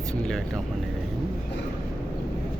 বিসমিল্লাহ রহমান রহিম।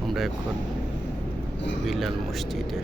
আমরা এখন বিল্লাল মসজিদে।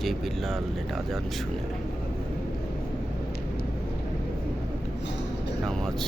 যে বিল্লালের আজান শুনে। নামাজ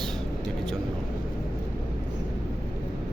দিনের জন্য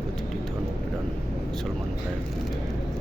প্রতিটি ধর্মপ্রাণ মুসলমান ভাই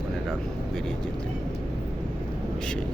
বোনেরা বেরিয়ে যেতেন সেই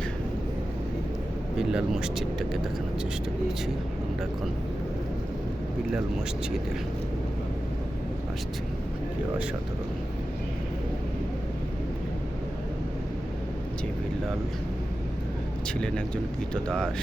বিল্লাল মসজিদটাকে দেখানোর চেষ্টা করছি। আমরা এখন বিল্লাল মসজিদে আসছি। কি অসাধারণ। বিল্লাল ছিলেন একজন কৃতদাস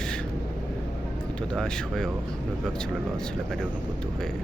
কৃতদাস হয়েও নবীবাগ সাল্লাহ সাল্লামের অনুগত হয়ে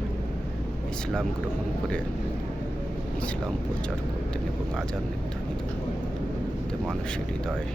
ইসলাম গ্রহণ করে ইসলাম প্রচার করতেন এবং আজান নির্ধারিত মানুষের হৃদয়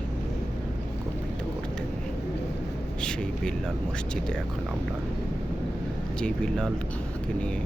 কম্পিত করতেন। সেই বিল্লাল মসজিদে এখন আমরা। যেই বিল্লালকে নিয়ে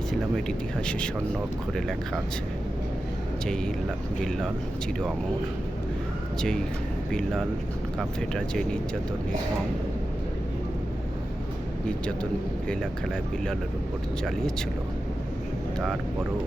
ইসলামের ইতিহাসে স্বর্ণ অক্ষরে লেখা আছে, যেই বিল্লাল চির অমর, যেই বিল্লাল কাফেটা যে নির্যাতন নির্মম, নির্যাতন লীলা খেলায় বিল্লালের উপর চালিয়েছিল, তারপরও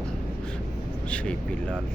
সেই বিল্লাল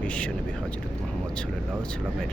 বিশ্বনবী হজরত মোহাম্মদ সাল্লাহ সাল্লামের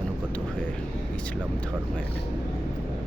অনুগত হয়ে ইসলাম ধর্মের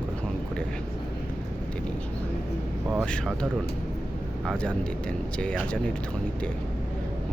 গ্রহণ করে তিনি অসাধারণ আজান দিতেন, যে আজানের ধ্বনিতে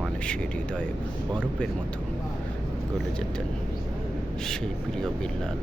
মানুষের হৃদয়ে বরফের মতো গলে যেতেন। সেই প্রিয় বিল্লাল,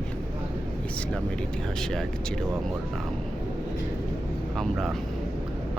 ইসলামের ইতিহাসে এক চির অমর নাম। আমরা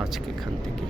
আজকে এখান থেকে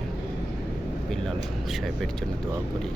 বিল্লাল সাহেবের জন্য দোয়া করি।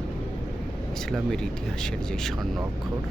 ইসলামের ইতিহাসের যে স্বর্ণ অক্ষর,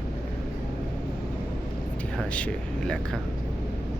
ইতিহাসে লেখা,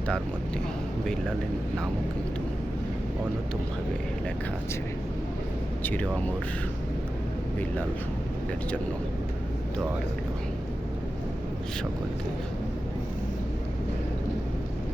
তার মধ্যে বিল্লালের নামও কিন্তু অন্যতমভাবে লেখা আছে, চির অমর বিল্লালের জন্য দোয়া রইল সকলকে।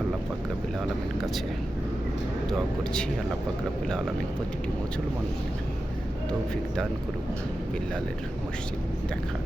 আল্লাহ পাকরাবিল আলমের কাছে দোয়া করছি। আল্লাহ পাকরাবিল আলমের প্রতিটি মুসলমান তৌফিক দান করুক বিল্লালের মসজিদ দেখার।